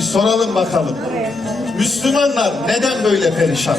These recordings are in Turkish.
bir soralım bakalım. Müslümanlar neden böyle perişan?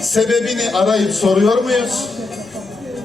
Sebebini arayıp soruyor muyuz?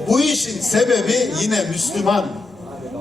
Bu işin sebebi yine Müslüman.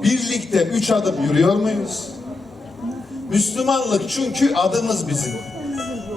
Birlikte üç adım yürüyor muyuz? Müslümanlık çünkü adımız bizim.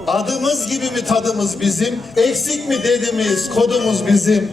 Adımız gibi mi tadımız bizim? Eksik mi dedimiz, kodumuz bizim?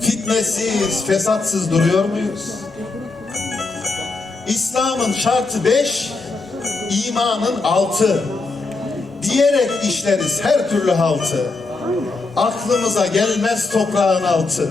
Fitnesiz, fesatsız duruyor muyuz? İslam'ın şartı beş, imanın altı. Diyerek işleriz her türlü haltı. Aklımıza gelmez toprağın altı.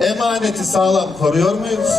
Emaneti sağlam koruyor muyuz?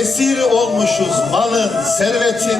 Esiri olmuşuz malın, servetin,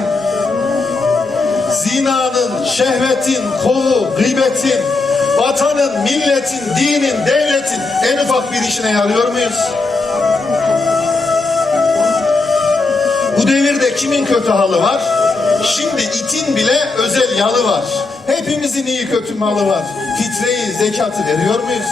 zinanın, şehvetin, kovu, gıybetin, vatanın, milletin, dinin, devletin en ufak bir işine yarıyor muyuz? Devirde kimin kötü halı var? Şimdi itin bile özel yalı var. Hepimizin iyi kötü malı var. Fitreyi, zekatı veriyor muyuz?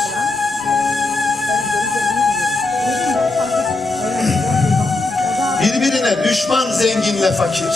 Birbirine düşman zenginle fakir.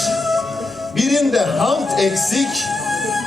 Birinde hamd eksik,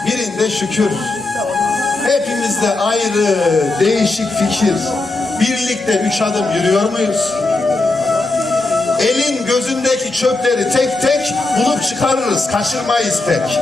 birinde şükür. Hepimizde ayrı, değişik fikir. Birlikte üç adım yürüyor muyuz? Elin gözündeki çöpleri tek tek bulup çıkarırız, kaçırmayız pek.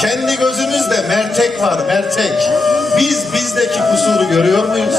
Kendi gözümüzde mertek var, mertek. Biz bizdeki kusuru görüyor muyuz?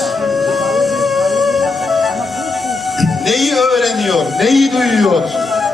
Neyi öğreniyor, neyi duyuyor?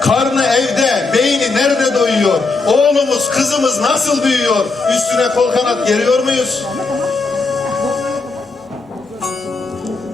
Karnı evde, beyni nerede doyuyor? Oğlumuz, kızımız nasıl büyüyor? Üstüne kol kanat geriyor muyuz?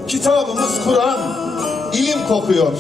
Kitabımız Kur'an, ilim kokuyor.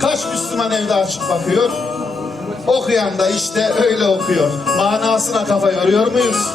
Kaç Müslüman evde açıp bakıyor? Okuyan da işte öyle okuyor. Manasına kafa yoruyor muyuz?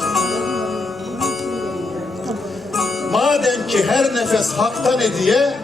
Madem ki her nefes haktan hediye,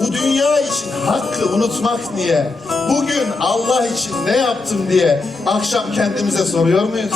bu dünya için hakkı unutmak niye? Bugün Allah için ne yaptım diye akşam kendimize soruyor muyuz?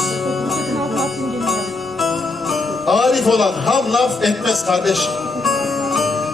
Arif olan ham laf etmez kardeşim.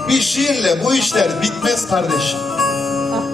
Bir şiirle bu işler bitmez kardeşim.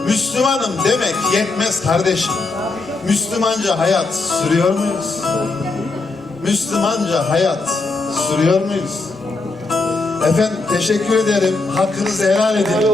Müslümanım demek yetmez kardeşim. Müslümanca hayat sürüyor muyuz? Müslümanca hayat sürüyor muyuz? Efendim teşekkür ederim. Hakkınızı helal edin.